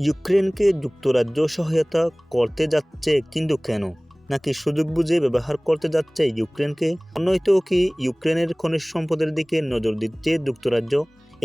ইউক্রেনকে যুক্তরাজ্য সহায়তা করতে যাচ্ছে, কিন্তু কেন? নাকি সুযোগ বুঝে ব্যবহার করতে যাচ্ছে ইউক্রেনকে? নয়তো কি ইউক্রেনের খনিজ সম্পদের দিকে নজর দিচ্ছে যুক্তরাজ্য?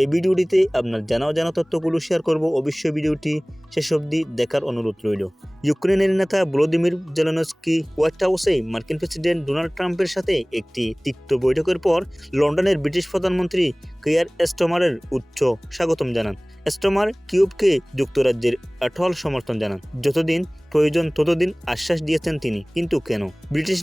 এই ভিডিওটিতে আপনার জানা তথ্যগুলো শেয়ার করব। অবশ্যই ভিডিওটি শেষ অবধি দেখার অনুরোধ রইল। ইউক্রেনের নেতা ভলোদিমির জেলেনস্কি হোয়াইট হাউসে মার্কিন প্রেসিডেন্ট ডোনাল্ড ট্রাম্পের সাথে একটি তিক্ত বৈঠকের পর লন্ডনের ব্রিটিশ প্রধানমন্ত্রী কেয়ার এস্টমারের উচ্চ স্বাগতম জানান। এস্টমার কিউবকে যুক্তরাজ্যের অটল সমর্থন জানান। যতদিন প্রয়োজন ততদিন আশ্বাস দিয়েছেন তিনি। কিন্তু কেন? ব্রিটিশ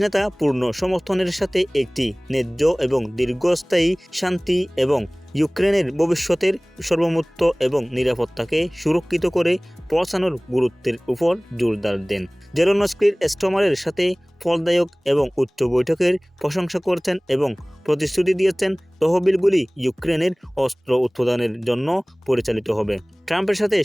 নেতা পূর্ণ সমর্থনের সাথে একটি ন্যায্য এবং দীর্ঘস্থায়ী শান্তি এবং ইউক্রেনের ভবিষ্যতের সর্বমুক্ত এবং নিরাপত্তাকে সুরক্ষিত করে পৌঁছানোর গুরুত্বের উপর জোরদার দেন। জেরোনস্কির এস্টমারের সাথে ফলদায়ক এবং উচ্চ বৈঠকের প্রশংসা করছেন এবং প্রতিশ্রুতি দিয়েছেন তহবিলগুলি ইউক্রেনের অস্ত্র উৎপাদনের জন্য পরিচালিত হবে। ট্রাম্পের সাথে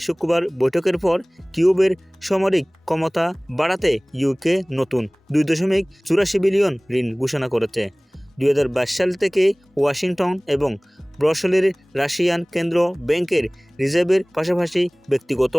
শুক্রবার বৈঠকের পর কিউবের সামরিক ক্ষমতা বাড়াতে ইউকে নতুন দুই দশমিক চুরাশি বিলিয়ন ঋণ ঘোষণা করেছে। দুই হাজার বাইশ সাল থেকে ওয়াশিংটন এবং ব্রসেলের রাশিয়ান কেন্দ্র ব্যাংকের রিজার্ভের পাশাপাশি ব্যক্তিগত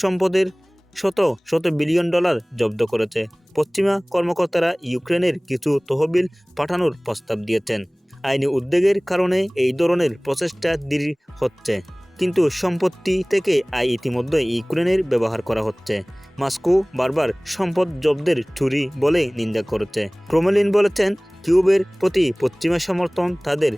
সম্পদের শত শত বিলিয়ন ডলার জব্দ করেছে। পশ্চিমা কর্মকর্তারা ইউক্রেনের কিছু তহবিল পাঠানোর প্রস্তাব দিয়েছেন। আইনি উদ্বেগের কারণে এই ধরনের প্রচেষ্টা দেরি হচ্ছে, কিন্তু সম্পত্তি থেকে আয় ইতিমধ্যে ইউক্রেনের ব্যবহার করা হচ্ছে। মাস্কো বারবার সম্পদ জব্দের চুরি বলে নিন্দা করেছে। ক্রোমলিন বলেছেন কিউবের প্রতি পশ্চিমা সমর্থন তাদের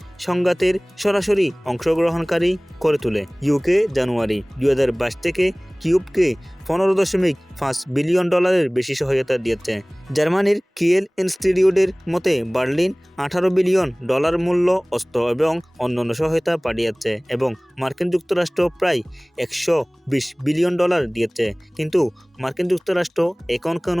সংঘাতের সরাসরি অংশগ্রহণকারী করে তোলে। ইউকে জানুয়ারি দুই হাজার বাইশ থেকে কিউবকে পনেরো দশমিক পাঁচ বিলিয়ন ডলারের বেশি সহায়তা দিয়েছে। জার্মানির কিয়েল ইনস্টিটিউটের মতে, বার্লিন আঠারো বিলিয়ন ডলার মূল্য অস্ত্র এবং অন্যান্য সহায়তা পাঠিয়েছে এবং মার্কিন যুক্তরাষ্ট্র প্রায় একশো বিশ বিলিয়ন ডলার দিয়েছে। কিন্তু মার্কিন যুক্তরাষ্ট্র এখন কেন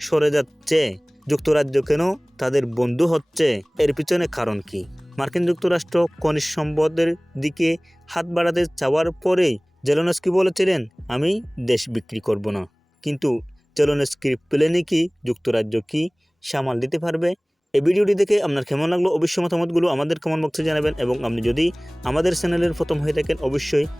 সরে যাচ্ছে? যুক্তরাজ্য কেন তাদের বন্ধু হচ্ছে, এর পিছনে কারণ কি? মার্কিন যুক্তরাষ্ট্র খনিজ সম্পদের দিকে হাত বাড়াতে চাওয়ার পরেই জেলনস্কি বলেছিলেন, আমি দেশ বিক্রি করব না। কিন্তু জেলনস্কির প্লেনে কি, যুক্তরাজ্য কি সামাল দিতে পারবে? এই ভিডিওটি দেখে আপনার কেমন লাগল? অবশ্যই মতামতগুলো আমাদের কমেন্ট বক্সে জানাবেন এবং আপনি যদি আমাদের চ্যানেলের প্রথম হয়ে থাকেন, অবশ্যই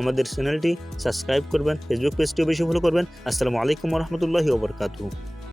আমাদের চ্যানেলটি সাবস্ক্রাইব করবেন ফেসবুক পেজটিও বেশি ফলো করবেন। আসসালামু আলাইকুম রহমতুল্লাহি ওবরকাতু